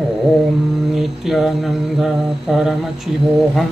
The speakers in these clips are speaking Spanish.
Om Nityananda Paramachivoham.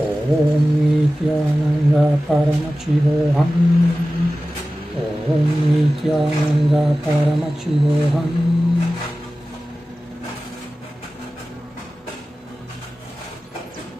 Om Nityananda Paramachivoham.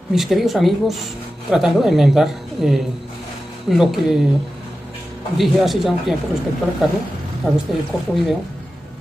Mis queridos amigos, tratando de enmendar eh, lo que dije hace ya un tiempo respecto a la carne, hago este corto video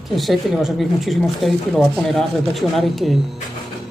que sé que le va a servir muchísimo a usted y que lo va a poner a reflexionar y que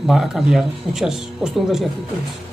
va a cambiar muchas costumbres y actitudes.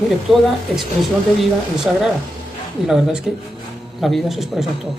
Mire, toda expresión de vida es sagrada y la verdad es que la vida se expresa en todo.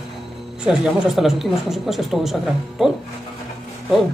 O sea, si vamos hasta las últimas consecuencias, todo es sagrado, todo, todo.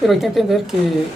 Pero hay que entender que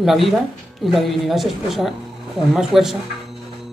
la vida y la divinidad se expresa con más fuerza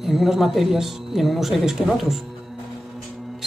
en unas materias y en unos seres que en otros.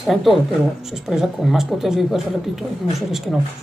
Está en todo, pero se expresa con más potencia y fuerza, repito, en unos seres que en otros.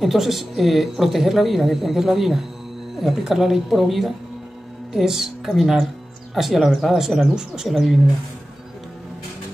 Entonces, eh, proteger la vida, defender la vida, aplicar la ley pro vida, es caminar hacia la verdad, hacia la luz, hacia la divinidad.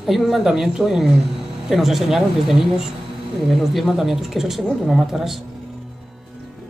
Hay un mandamiento en, que nos enseñaron desde niños, eh, de los diez mandamientos, que es el segundo, no matarás.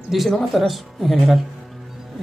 Dice no matarás en general,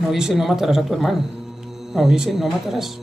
no dice no matarás a tu hermano, no dice no matarás.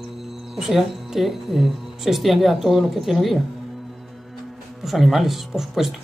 O sea que eh, se extiende a todo lo que tiene vida. Los animales, por supuesto.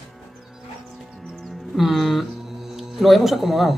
Mm, lo hemos acomodado.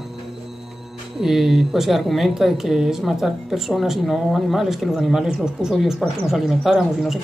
Y pues se argumenta de que es matar personas y no animales, que los animales los puso Dios para que nos alimentáramos y no sé,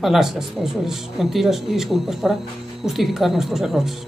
falacias. Eso es mentiras y disculpas para justificar nuestros errores.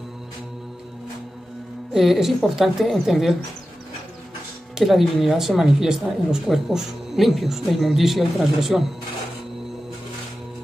Eh, es importante entender que la divinidad se manifiesta en los cuerpos limpios de inmundicia y transgresión.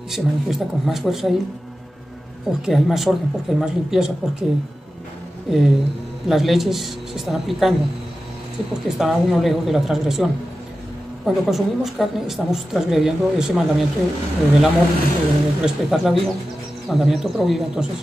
Y se manifiesta con más fuerza ahí porque hay más orden, porque hay más limpieza, porque eh, las leyes se están aplicando, porque está uno lejos de la transgresión. Cuando consumimos carne estamos transgrediendo ese mandamiento eh, del amor, de respetar la vida, mandamiento pro vida. Entonces,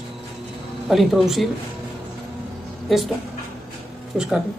al introducir esto, pues carne,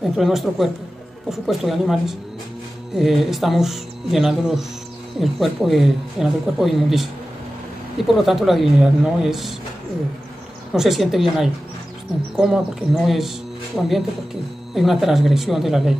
dentro de nuestro cuerpo, por supuesto de animales, eh, estamos llenando los, el cuerpo de, llenando el cuerpo de inmundicia. Y por lo tanto la divinidad no es, eh, no se siente bien ahí, está incómoda porque no es su ambiente, porque hay una transgresión de la ley.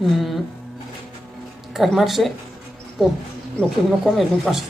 Mm, calmarse por lo que uno come es muy fácil.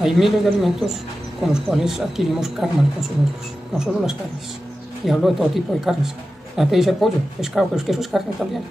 Hay miles de alimentos con los cuales adquirimos karma al consumirlos, no solo las carnes. Y hablo de todo tipo de carnes. La gente dice pollo, pescado, pero es que eso es carne también.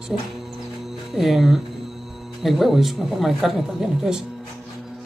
¿sí? Em, el huevo es una forma de carne también. Entonces,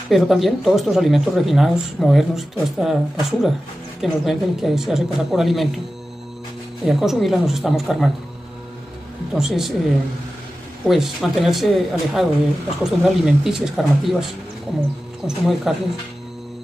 pero también todos estos alimentos refinados, modernos toda esta basura que nos venden que se hace pasar por alimento, y al consumirla nos estamos carmando. Entonces, eh, pues mantenerse alejado de las costumbres alimenticias karmativas, como el consumo de carne,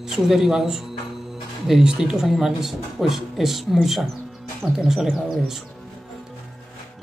sus derivados de distintos animales, pues es muy sano mantenerse alejado de eso.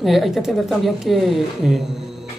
Eh, hay que entender también que eh,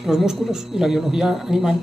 los músculos y la biología animal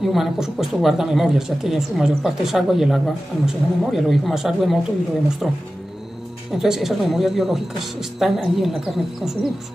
y humana, por supuesto, guarda memorias, ya que en su mayor parte es agua y el agua almacena memoria. Lo dijo Masaru Emoto y lo demostró. Entonces, esas memorias biológicas están ahí en la carne que consumimos.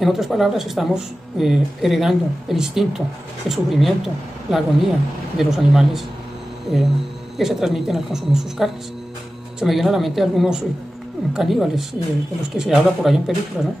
En otras palabras, estamos eh, heredando el instinto, el sufrimiento, la agonía de los animales que se transmiten al consumir sus carnes. Se me vienen a la mente algunos caníbales, eh, de los que se habla por ahí en películas, ¿no?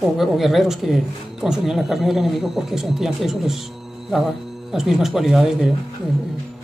O, guerreros que consumían la carne del enemigo porque sentían que eso les daba las mismas cualidades de,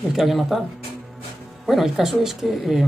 del que había matado. Bueno, el caso es que eh,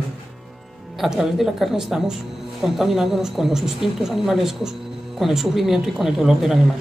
a través de la carne estamos contaminándonos con los instintos animalescos, con el sufrimiento y con el dolor del animal.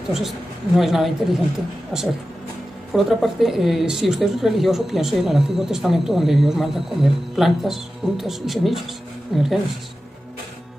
Entonces, no es nada inteligente hacerlo. Por otra parte, eh, si usted es religioso, piense en el Antiguo Testamento donde Dios manda comer plantas, frutas y semillas en el Génesis.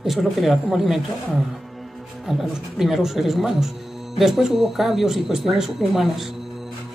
Eso es lo que le da como alimento a, los primeros seres humanos. Después hubo cambios y cuestiones humanas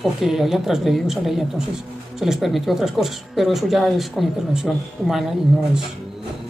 porque habían transgredido esa ley, entonces se les permitió otras cosas, pero eso ya es con intervención humana y no es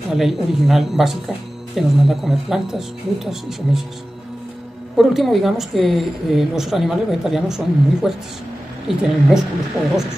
la ley original básica que nos manda a comer plantas, frutas y semillas. Por último, digamos que eh, los animales vegetarianos son muy fuertes y tienen músculos poderosos.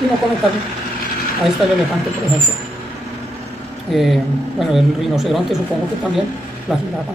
Y no comen carne. Ahí está el elefante, por ejemplo eh, bueno, el rinoceronte supongo que también, la jirafa,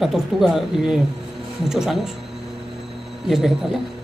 la tortuga vive muchos años y es vegetariana.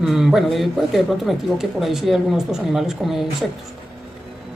Mm, bueno, puede que de pronto me equivoque por ahí si alguno de estos animales come insectos.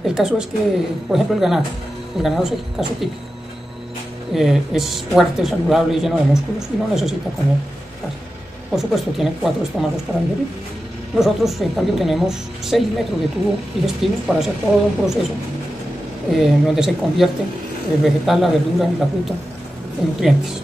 El caso es que, por ejemplo, el ganado, el ganado es el caso típico. Eh, es fuerte, saludable y lleno de músculos y no necesita comer. Por supuesto, tiene cuatro estómagos para digerir. Nosotros, en cambio, tenemos 6 metros de tubo digestivo para hacer todo un proceso eh, donde se convierte el vegetal, la verdura y la fruta en nutrientes.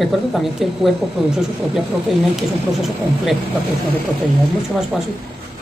Recuerdo también que el cuerpo produce su propia proteína y que es un proceso complejo la producción de proteína. Es mucho más fácil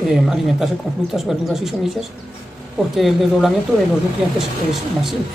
eh, alimentarse con frutas, verduras y semillas porque el desdoblamiento de los nutrientes es más simple.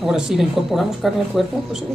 Ahora, si le incorporamos carne al cuerpo, pues el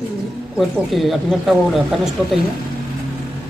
cuerpo que al fin y al cabo la carne es proteína,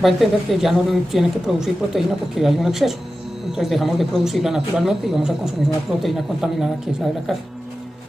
va a entender que ya no tiene que producir proteína porque hay un exceso. Entonces dejamos de producirla naturalmente y vamos a consumir una proteína contaminada que es la de la carne.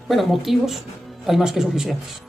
Bueno, motivos hay más que suficientes.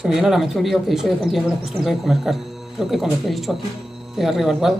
Se me viene a la mente un video que hice defendiendo la costumbre de comer carne. Creo que con lo que he dicho aquí queda revaluado.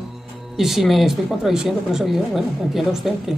Y si me estoy contradiciendo con ese video, bueno, entienda usted que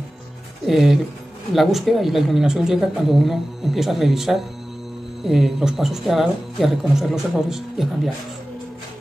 eh, la búsqueda y la iluminación llega cuando uno empieza a revisar eh, los pasos que ha dado y a reconocer los errores y a cambiarlos.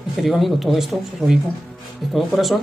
Mi querido amigo, todo esto se lo digo de todo corazón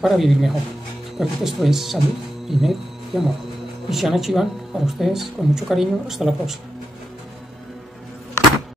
para vivir mejor. Esto es salud, dinero y amor. Shana Chiván, para ustedes, con mucho cariño, hasta la próxima.